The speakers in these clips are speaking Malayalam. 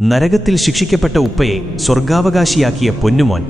നരകത്തിൽ ശിക്ഷിക്കപ്പെട്ട ഉപ്പയെ സ്വർഗാവകാശിയാക്കിയ പൊന്നുമോൻ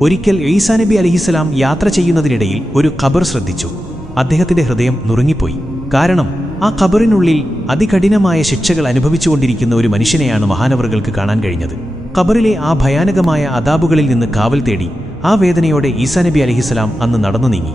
ഒരിക്കൽ ഈസാ നബി അലഹിസലാം യാത്ര ചെയ്യുന്നതിനിടയിൽ ഒരു ഖബർ ശ്രദ്ധിച്ചു. അദ്ദേഹത്തിന്റെ ഹൃദയം നുറുങ്ങിപ്പോയി. കാരണം ആ ഖബറിനുള്ളിൽ അതികഠിനമായ ശിക്ഷകൾ അനുഭവിച്ചുകൊണ്ടിരിക്കുന്ന ഒരു മനുഷ്യനെയാണ് മഹാനവറുകൾക്ക് കാണാൻ കഴിഞ്ഞത്. ഖബറിലെ ആ ഭയാനകമായ അതാബുകളിൽ നിന്ന് കാവൽ തേടി ആ വേദനയോടെ ഈസാ നബി അലഹിസലാം അന്ന് നടന്നു നീങ്ങി.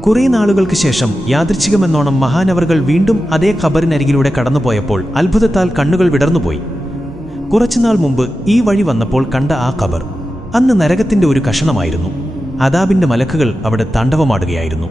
കുറേ നാളുകൾക്ക് ശേഷം യാദൃച്ഛികമെന്നോണം മഹാനവറുകൾ വീണ്ടും അതേ ഖബറിനരികിലൂടെ കടന്നുപോയപ്പോൾ അത്ഭുതത്താൽ കണ്ണുകൾ വിടർന്നുപോയി. കുറച്ചുനാൾ മുമ്പ് ഈ വഴി വന്നപ്പോൾ കണ്ട ആ കബർ അന്ന് നരകത്തിന്റെ ഒരു കഷണമായിരുന്നു. അദാബിന്റെ മലക്കുകൾ അവിടെ താണ്ഡവമാടുകയായിരുന്നു.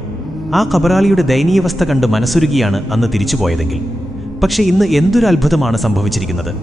ആ ഖബറാളിയുടെ ദയനീയവസ്ഥ കണ്ട് മനസ്സുരുകിയാണ് അന്ന് തിരിച്ചുപോയതെങ്കിൽ. പക്ഷെ ഇന്ന് എന്തൊരു അത്ഭുതമാണ് സംഭവിച്ചിരിക്കുന്നത്.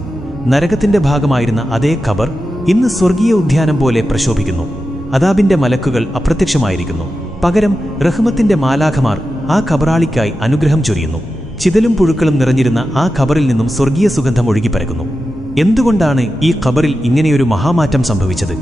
നരകത്തിന്റെ ഭാഗമായിരുന്ന അതേ ഖബർ ഇന്ന് സ്വർഗീയ ഉദ്യാനം പോലെ പ്രശോഭിക്കുന്നു. അദാബിന്റെ മലക്കുകൾ അപ്രത്യക്ഷമായിരിക്കുന്നു. പകരം റഹ്മത്തിന്റെ മാലാഖമാർ ആ ഖബറാളിക്കായി അനുഗ്രഹം ചൊരിയുന്നു. ചിതലും പുഴുക്കളും നിറഞ്ഞിരുന്ന ആ ഖബറിൽ നിന്നും സ്വർഗീയ സുഗന്ധം ഒഴുകിപ്പരക്കുന്നു. എന്തുകൊണ്ടാണ് ഈ ഖബറിൽ ഇങ്ങനെയൊരു മഹാമാറ്റം സംഭവിച്ചത്?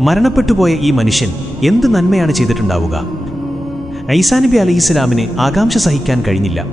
മരണപ്പെട്ടുപോയ ഈ മനുഷ്യൻ എന്ത് നന്മയാണ് ചെയ്തിട്ടുണ്ടാവുക? ഐസാനബി നബി അലൈഹിസ്സലാമിന് ആകാംക്ഷ സഹിക്കാൻ കഴിഞ്ഞില്ല.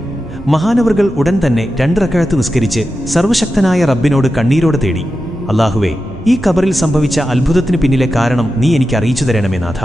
മഹാനവറുകൾ ഉടൻ തന്നെ രണ്ടിറക്കഴത്ത് നിസ്കരിച്ച് സർവശക്തനായ റബ്ബിനോട് കണ്ണീരോടെ തേടി. അള്ളാഹുവേ ഈ ഖബറിൽ സംഭവിച്ച അത്ഭുതത്തിന് പിന്നിലെ കാരണം നീ എനിക്ക് അറിയിച്ചു തരണമേ നാഥ.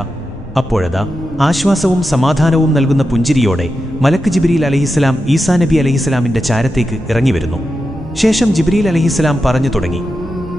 അപ്പോഴതാ ആശ്വാസവും സമാധാനവും നൽകുന്ന പുഞ്ചിരിയോടെ മലക്ക് ജിബിരിയിൽ അലഹിസ്സലാം ഈസാ നബി അലഹിസ്സലാമിന്റെ ചാരത്തേക്ക് ഇറങ്ങിവരുന്നു. ശേഷം ജിബ്രീൽ അലഹിസ്സലാം പറഞ്ഞു തുടങ്ങി.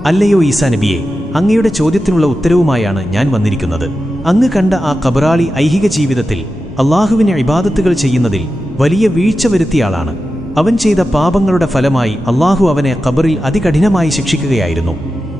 അല്ലയോ ഈസാ നബിയെ അങ്ങയുടെ ചോദ്യത്തിനുള്ള ഉത്തരവുമായാണ് ഞാൻ വന്നിരിക്കുന്നത്. അങ്ങ് കണ്ട ആ കബറാളി ഐഹിക ജീവിതത്തിൽ അള്ളാഹുവിനെ ഇബാദത്തുകൾ ചെയ്യുന്നതിൽ വലിയ വീഴ്ച വരുത്തിയാളാണ്. അവൻ ചെയ്ത പാപങ്ങളുടെ ഫലമായി അള്ളാഹു അവനെ ഖബറിൽ അതികഠിനമായി ശിക്ഷിക്കുകയായിരുന്നു.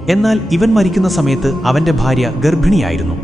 എന്നാൽ ഇവൻ മരിക്കുന്ന സമയത്ത് അവന്റെ ഭാര്യ ഗർഭിണിയായിരുന്നു.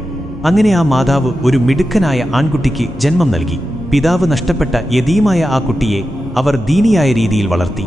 അങ്ങനെ ആ മാതാവ് ഒരു മിടുക്കനായ ആൺകുട്ടിക്ക് ജന്മം നൽകി. പിതാവ് നഷ്ടപ്പെട്ട യതീമായ ആ കുട്ടിയെ അവർ ദീനിയായ രീതിയിൽ വളർത്തി.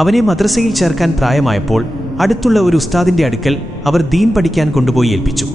അവനെ മദ്രസയിൽ ചേർക്കാൻ പ്രായമായപ്പോൾ അടുത്തുള്ള ഒരു ഉസ്താദിന്റെ അടുക്കൽ അവർ ദീൻ പഠിക്കാൻ കൊണ്ടുപോയി ഏൽപ്പിച്ചു.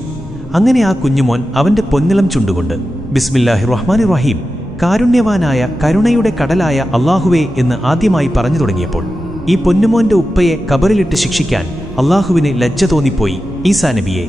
അങ്ങനെ ആ കുഞ്ഞുമോൻ അവന്റെ പൊന്നിളം ചുണ്ടുകൊണ്ട് ബിസ്മില്ലാഹി റഹ്മാൻ റഹീം കാരുണ്യവാനായ കരുണയുടെ കടലായ അള്ളാഹുവേ എന്ന് ആദ്യമായി പറഞ്ഞു തുടങ്ങിയപ്പോൾ ഈ പൊന്നുമോന്റെ ഉപ്പയെ കബറിലിട്ട് ശിക്ഷിക്കാൻ അള്ളാഹുവിന് ലജ്ജ തോന്നിപ്പോയി ഈസാ നബിയെ.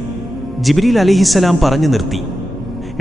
ജിബിരിൽ അലിഹിസലാം പറഞ്ഞു നിർത്തി.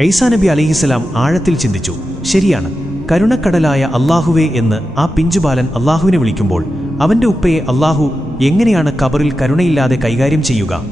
ഐസാ നബി അലിഹിസലാം ആഴത്തിൽ ചിന്തിച്ചു ശരിയാണ് കരുണക്കടലായ അള്ളാഹുവേ എന്ന് ആ പിഞ്ചുബാലൻ അള്ളാഹുവിനെ വിളിക്കുമ്പോൾ അവന്റെ ഉപ്പയെ അള്ളാഹു എങ്ങനെയാണ് കബറിൽ കരുണയില്ലാതെ കൈകാര്യം ചെയ്യുക?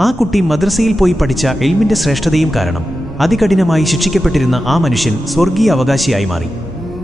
ആ കുട്ടി മദ്രസയിൽ പോയി പഠിച്ച എൽമിന്റെ ശ്രേഷ്ഠതയും കാരണം അതികഠിനമായി ശിക്ഷിക്കപ്പെട്ടിരുന്ന ആ മനുഷ്യൻ സ്വർഗീയ അവകാശിയായി മാറി.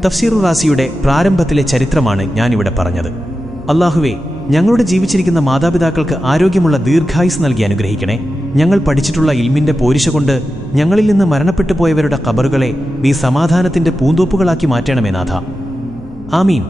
തഫ്സീറു റാസിയുടെ പ്രാരംഭത്തിലെ ചരിത്രമാണ് ഞാനിവിടെ പറഞ്ഞത്. അള്ളാഹുവേ ഞങ്ങളുടെ ജീവിച്ചിരിക്കുന്ന മാതാപിതാക്കൾക്ക് ആരോഗ്യമുള്ള ദീർഘായുസ് നൽകി അനുഗ്രഹിക്കണേ. ഞങ്ങൾ പഠിച്ചിട്ടുള്ള ഇൽമിന്റെ പോരിശ കൊണ്ട് ഞങ്ങളിൽ നിന്ന് മരണപ്പെട്ടു പോയവരുടെ കബറുകളെ നീ സമാധാനത്തിന്റെ പൂന്തോപ്പുകളാക്കി മാറ്റണമേ നാഥ. ആമീൻ.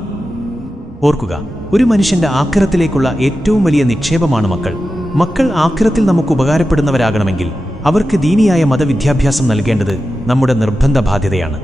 ഓർക്കുക ഒരു മനുഷ്യന്റെ ആക്രത്തിലേക്കുള്ള ഏറ്റവും വലിയ നിക്ഷേപമാണ് മക്കൾ. മക്കൾ ആക്രത്തിൽ നമുക്ക് ഉപകാരപ്പെടുന്നവരാകണമെങ്കിൽ അവർക്ക് ദീനിയായ മതവിദ്യാഭ്യാസം നൽകേണ്ടത് നമ്മുടെ നിർബന്ധ ബാധ്യതയാണ്.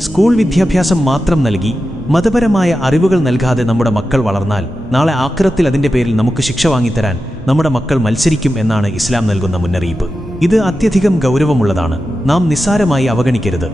സ്കൂൾ വിദ്യാഭ്യാസം മാത്രം നൽകി മതപരമായ അറിവുകൾ നൽകാതെ നമ്മുടെ മക്കൾ വളർന്നാൽ നാളെ ആക്രത്തിൽ അതിന്റെ പേരിൽ നമുക്ക് ശിക്ഷ വാങ്ങിത്തരാൻ നമ്മുടെ മക്കൾ മത്സരിക്കും എന്നാണ് ഇസ്ലാം നൽകുന്ന മുന്നറിയിപ്പ്. ഇത് അത്യധികം ഗൗരവമുള്ളതാണ്. നാം നിസ്സാരമായി അവഗണിക്കരുത്.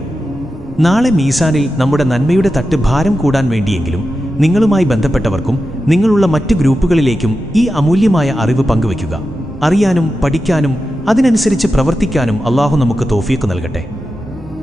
നാളെ മീസാനിൽ നമ്മുടെ നന്മയുടെ തട്ട് ഭാരം കൂടാൻ വേണ്ടിയെങ്കിലും നിങ്ങളുമായി ബന്ധപ്പെട്ടവർക്കും നിങ്ങളുള്ള മറ്റ് ഗ്രൂപ്പുകളിലേക്കും ഈ അമൂല്യമായ അറിവ് പങ്കുവയ്ക്കുക. അറിയാനും പഠിക്കാനും അതിനനുസരിച്ച് പ്രവർത്തിക്കാനും അള്ളാഹു നമുക്ക് തോഫീക്ക് നൽകട്ടെ.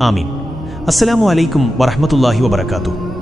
ആമീൻ. അസ്സലാമു അലൈക്കും വറഹമത്തല്ലാഹി വബർക്കാത്തു